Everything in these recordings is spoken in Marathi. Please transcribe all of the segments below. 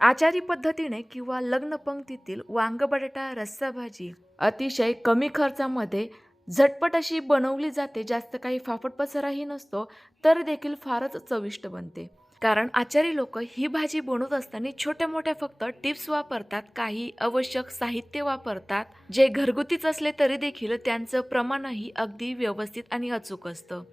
आचारी पद्धतीने किंवा लग्न पंक्तीतील वांग बटाटा रस्सा भाजी अतिशय कमी खर्चामध्ये झटपट अशी बनवली जाते. जास्त काही फाफट पसराही नसतो तर देखील फारच चविष्ट बनते. कारण आचारी लोक ही भाजी बनवत असताना छोट्या मोठ्या फक्त टिप्स वापरतात काही आवश्यक साहित्य वापरतात. जे घरगुतीच असले तरी देखील त्यांचं प्रमाणही अगदी व्यवस्थित आणि अचूक असतं.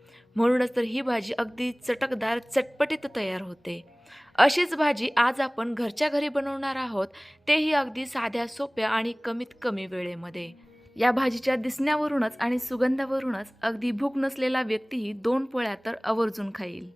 म्हणूनच तर ही भाजी अगदी चटकदार चटपटीत तयार होते. अशीच भाजी आज आपण घरच्या घरी बनवणार आहोत तेही अगदी साध्या सोप्या आणि कमीत कमी वेळेमध्ये. या भाजीच्या दिसण्यावरूनच आणि सुगंधावरूनच अगदी भूक नसलेला व्यक्तीही दोन पोळ्या तर आवर्जून खाईल.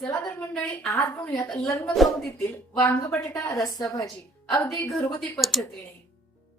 चला तर मंडळी आज बनवूयात लग्न पंक्तीतील वांग बटाटा रस्सा भाजी. अगदी घरगुती पद्धतीने.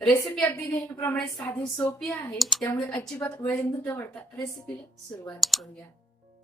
रेसिपी अगदी नेहमीप्रमाणे साधी सोपी आहे. त्यामुळे अजिबात वेळ न दवडता रेसिपीला सुरुवात करूया.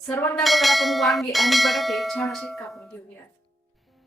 सर्वांना अगोदर आपण वांगे आणि बटाटे छान असे कापून घेऊयात.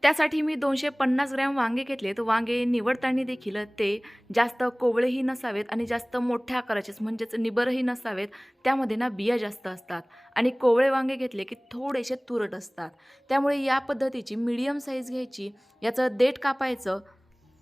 त्यासाठी मी दोनशे पन्नास ग्रॅम वांगे घेतलेत. वांगे निवडताना देखील ते जास्त कोवळेही नसावेत आणि जास्त मोठ्या आकाराचेच म्हणजेच निबरही नसावेत. त्यामध्ये ना बिया जास्त असतात आणि कोवळे वांगे घेतले की थोडेसे तुरट असतात. त्यामुळे या पद्धतीची मिडियम साईज घ्यायची याचं देठ कापायचं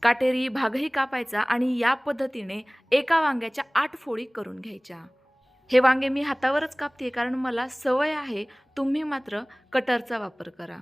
काटेरी भागही कापायचा आणि या पद्धतीने एका वांग्याच्या आठ फोडी करून घ्यायच्या. हे वांगे मी हातावरच कापते कारण मला सवय आहे तुम्ही मात्र कटरचा वापर करा.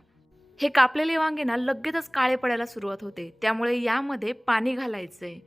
हे कापलेले वांगे ना लगेचच काळे पडायला सुरुवात होते. त्यामुळे यामध्ये पाणी घालायचंय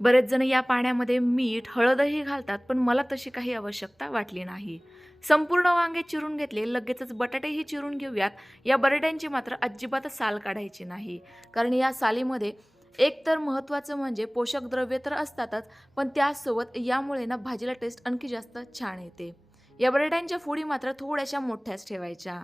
बरेच जण या पाण्यामध्ये मीठ हळदही घालतात पण मला तशी काही आवश्यकता वाटली नाही. संपूर्ण वांगे चिरून घेतले लगेचच बटाटेही चिरून घेऊयात. या बटाट्यांची मात्र अजिबात साल काढायची नाही. कारण या सालीमध्ये एक तर महत्त्वाचं म्हणजे पोषक द्रव्य तर असतातच पण त्यासोबत यामुळे ना भाजीला टेस्ट आणखी जास्त छान येते. या बटाट्यांच्या फोडी मात्र थोड्याशा मोठ्याच ठेवायच्या.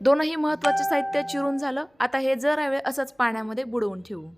दोनही महत्त्वाचे साहित्य चिरून झालं. आता हे जर वेळ असंच पाण्यामध्ये बुडवून ठेवू.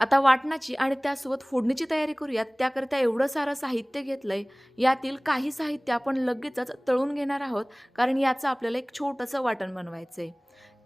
आता वाटणाची आणि त्यासोबत फोडणीची तयारी करूयात. त्याकरिता एवढं सारं साहित्य घेतलं आहे यातील काही साहित्य आपण लगेचच तळून घेणार आहोत कारण याचं आपल्याला एक छोटंसं वाटण बनवायचं आहे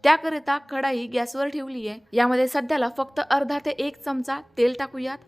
त्याकरिता कढाई गॅसवर ठेवली आहे यामध्ये सध्याला फक्त अर्धा ते एक चमचा तेल टाकूयात.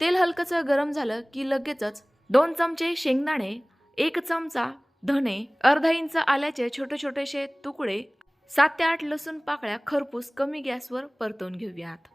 तेल हलकंसं गरम झालं की लगेचच दोन चमचे शेंगदाणे एक चमचा धणे अर्धा इंच आल्याचे छोटे छोटेसे तुकडे सात ते आठ लसूण पाकळ्या खरपूस कमी गॅसवर परतवून घेऊयात.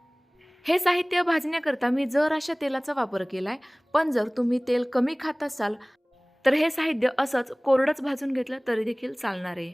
हे साहित्य भाजण्याकरता मी जर अशा तेलाचा वापर केलाय पण जर तुम्ही तेल कमी खात असाल तर हे साहित्य असंच कोरडंच भाजून घेतलं तरी देखील चालणार आहे.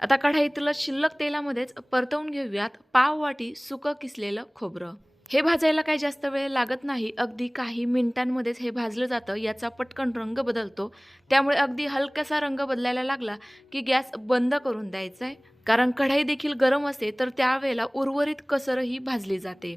आता कढाईतलं शिल्लक तेलामध्येच परतवून घेऊयात पाव वाटी सुकं किसलेलं खोबरं. हे भाजायला काही जास्त वेळ लागत नाही. अगदी काही मिनिटांमध्येच हे भाजलं जातं. याचा पटकन रंग बदलतो. त्यामुळे अगदी हलकासा रंग बदलायला लागला की गॅस बंद करून द्यायचा आहे कारण कढाई देखील गरम असते तर त्यावेळेला उर्वरित कसरही भाजली जाते.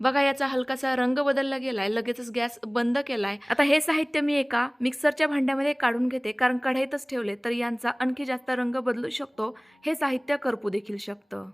बघा याचा हलकासा रंग बदलला गेलाय. लगेचच गॅस बंद केलाय. आता हे साहित्य मी एका मिक्सरच्या भांड्यामध्ये काढून घेते. कारण कढईतच ठेवले तर यांचा आणखी जास्त रंग बदलू शकतो. हे साहित्य करपू देखील शकतं.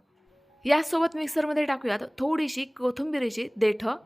यासोबत मिक्सरमध्ये टाकूयात थोडीशी कोथिंबिरीची देठं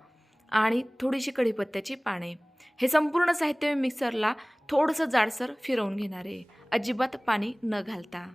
आणि थोडीशी कढीपत्त्याची पाने. हे संपूर्ण साहित्य मी मिक्सरला थोडंसं जाडसर फिरवून घेणार आहे. अजिबात पाणी न घालता.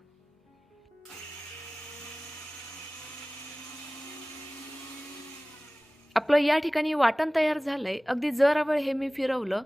आपलं या ठिकाणी वाटण तयार झालं आहे अगदी जरा वेळ हे मी फिरवलं.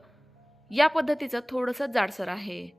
या पद्धतीचं थोडंसं जाडसर आहे.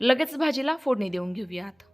लगेच भाजीला फोडणी देऊन घेऊयात.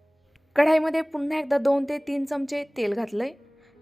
कढाईमध्ये पुन्हा एकदा दोन ते तीन चमचे तेल घातलं आहे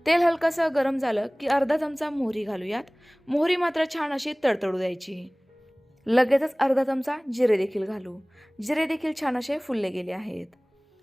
तेल हलकंसं गरम झालं की अर्धा चमचा मोहरी घालूयात. मोहरी मात्र छान अशी तडतडू द्यायची. लगेचच अर्धा चमचा जिरे देखील घालू. जिरे देखील छान असे फुलले गेले आहेत.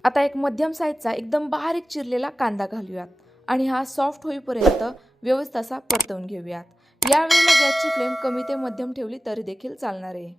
आता एक मध्यम साईजचा एकदम बारीक चिरलेला कांदा घालूयात आणि हा सॉफ्ट होईपर्यंत व्यवस्थित असा परतवून घेऊयात. यावेळेला गॅसची फ्लेम कमी ते मध्यम ठेवली तरी देखील चालणार आहे.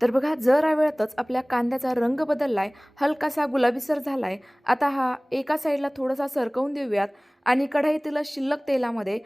तर बघा जरा वेळातच आपल्या कांद्याचा रंग बदललाय हलकासा गुलाबीसर झालाय. आता हा एका साईडला थोडासा सरकवून देऊयात आणि कढाईतील शिल्लक तेलामध्ये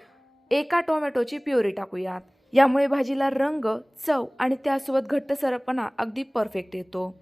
एका टोमॅटोची प्युरी टाकूयात. यामुळे भाजीला रंग चव आणि त्यासोबत घट्टसरपणा अगदी परफेक्ट येतो.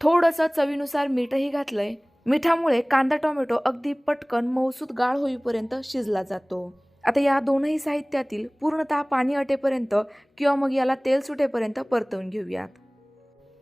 थोडंसं चवीनुसार मीठही घातलंय. मिठामुळे कांदा टोमॅटो अगदी पटकन मौसूद गाळ होईपर्यंत शिजला जातो. आता या दोनही साहित्यातील पूर्णतः पाणी अटेपर्यंत किंवा मग याला तेल सुटेपर्यंत परतवून घेऊयात.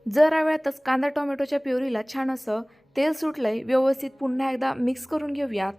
जरा वेळातच कांदा टोमॅटोच्या प्युरीला छान असं तेल सुटलंय व्यवस्थित पुन्हा एकदा मिक्स करून घेऊयात.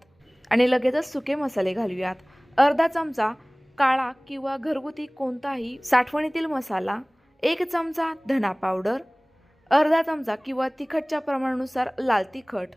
आणि लगेचच सुके मसाले घालूयात. अर्धा चमचा काळा किंवा घरगुती कोणताही साठवणीतील मसाला एक चमचा धना पावडर अर्धा चमचा किंवा तिखटच्या प्रमाणानुसार लाल तिखट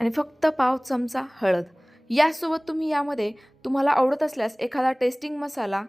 आणि फक्त पाव चमचा हळद. यासोबत तुम्ही यामध्ये तुम्हाला आवडत असल्यास एखादा टेस्टिंग मसाला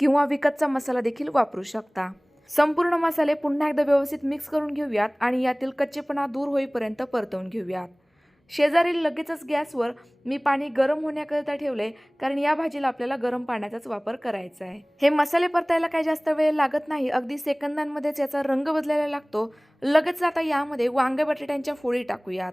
किंवा विकतचा मसाला देखील वापरू शकता. संपूर्ण मसाले पुन्हा एकदा व्यवस्थित मिक्स करून घेऊयात आणि यातील कच्चेपणा दूर होईपर्यंत परतवून घेऊयात. शेजारील लगेचच गॅसवर मी पाणी गरम होण्याकरिता ठेवले कारण या भाजीला आपल्याला गरम पाण्याचाच वापर करायचा आहे. हे मसाले परतायला काही जास्त वेळ लागत नाही अगदी सेकंदांमध्येच याचा रंग बदलायला लागतो. लगेच आता यामध्ये वांगे बटाट्यांच्या फोडी टाकूयात.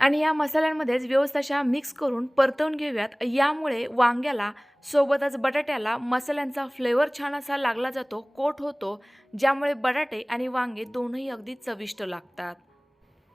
आणि या मसाल्यांमध्येच व्यवस्थाशा मिक्स करून परतवून घेऊयात. यामुळे वांग्याला सोबतच बटाट्याला मसाल्यांचा फ्लेवर छान असा लागला जातो कोट होतो ज्यामुळे बटाटे आणि वांगे दोनही अगदी चविष्ट लागतात.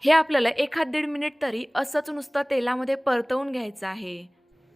हे आपल्याला एखाद दीड मिनिट तरी असंच नुसतं तेलामध्ये परतवून घ्यायचं आहे.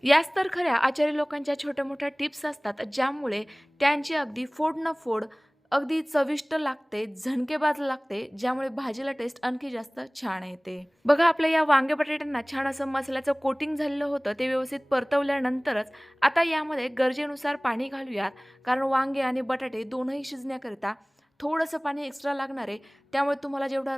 याच तर खऱ्या आचारी लोकांच्या छोट्या मोठ्या टिप्स असतात ज्यामुळे त्यांची अगदी फोड न फोड अगदी चविष्ट लागते झणकेबाज लागते ज्यामुळे भाजीला टेस्ट आणखी जास्त छान येते. बघा आपल्या या वांगे बटाट्यांना छान असं मसाल्याचं कोटिंग झालेलं होतं ते व्यवस्थित परतवल्यानंतरच आता यामध्ये गरजेनुसार पाणी घालूयात कारण वांगे आणि बटाटे दोनही शिजण्याकरिता थोडंसं पाणी एक्स्ट्रा लागणार आहे. त्यामुळे तुम्हाला जेवढा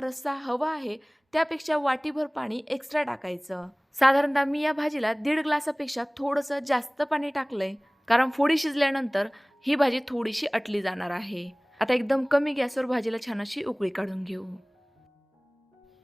रस्सा हवा आहे त्यापेक्षा वाटीभर पाणी एक्स्ट्रा टाकायचं. साधारणतः मी या भाजीला दीड ग्लासापेक्षा थोडंसं जास्त पाणी टाकलंय कारण फोडी शिजल्यानंतर ही भाजी थोडीशी अटली जाणार आहे. आता एकदम कमी गॅसवर भाजीला छान अशी उकळी काढून घेऊ.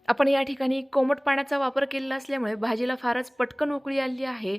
आपण या ठिकाणी कोमट पाण्याचा वापर केलेला असल्यामुळे भाजीला फारच पटकन उकळी आली आहे.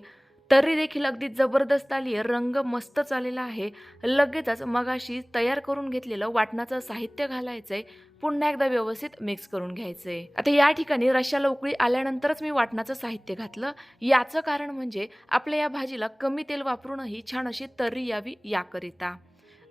तरी देखील अगदी जबरदस्त आली आहे. रंग मस्तच आलेला आहे. लगेचच मगाशी तयार करून घेतलेलं वाटणाचं साहित्य घालायचं आहे पुन्हा एकदा व्यवस्थित मिक्स करून घ्यायचं आहे आता या ठिकाणी रश्याला उकळी आल्यानंतरच मी वाटणाचं साहित्य घातलं. याचं कारण म्हणजे आपल्या या भाजीला कमी तेल वापरूनही छान अशी तर्री यावी याकरिता.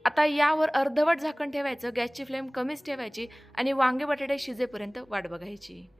आता यावर अर्धवट झाकण ठेवायचं गॅसची फ्लेम कमीच ठेवायची आणि वांगे बटाटे शिजेपर्यंत वाट बघायची.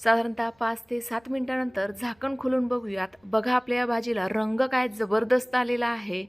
साधारणतः पाच ते सात मिनिटानंतर झाकण खोलून बघूयात. बघा आपल्या या भाजीला रंग काय जबरदस्त आलेला आहे.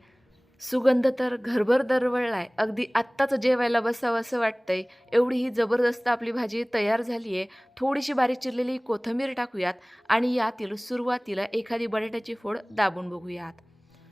सुगंध तर घरभर दरवळलाय. अगदी आत्ताच जेवायला बसावं असं वाटतंय. एवढी ही जबरदस्त आपली भाजी तयार झाली आहे थोडीशी बारीक चिरलेली कोथिंबीर टाकूयात आणि यातील सुरुवातीला एखादी बटाट्याची फोड दाबून बघूयात.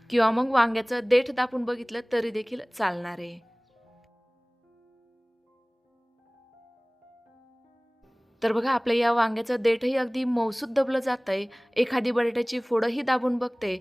किंवा मग वांग्याचं देठ दाबून बघितलं तरी देखील चालणार आहे. तर बघा आपल्या या वांग्याचं देठही अगदी मौसूद दबलं जात आहे एखादी बटाट्याची फोडंही दाबून बघते.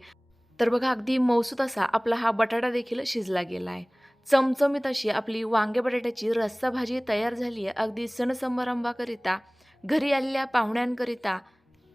तर बघा अगदी मौसूद असा आपला हा बटाटा देखील शिजला गेला आहे चमचमीत अशी आपली वांगे बटाट्याची रस्सा भाजी तयार झाली आहे. अगदी सण समारंभाकरिता घरी आलेल्या पाहुण्यांकरिता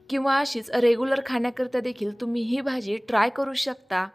किंवा अशीच रेग्युलर खाण्याकरिता देखील तुम्ही ही भाजी ट्राय करू शकता.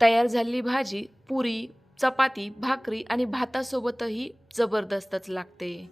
तयार झालेली भाजी पुरी चपाती भाकरी आणि भातासोबतही जबरदस्तच लागते.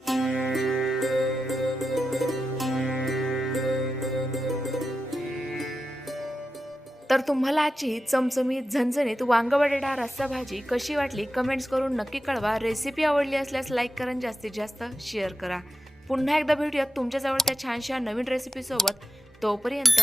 तर तुम्हाला आजची चमचमीत झणझणीत वांग बटाटा रस्सा भाजी कशी वाटली कमेंट्स करून नक्की कळवा. रेसिपी आवडली असल्यास लाईक करा जास्तीत जास्त शेअर करा. पुन्हा एकदा भेटूयात तुमच्याजवळ त्या छानशा नवीन रेसिपीसोबत तोपर्यंत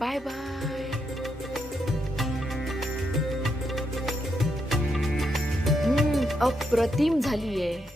बाय बाय अप्रतिम झाली आहे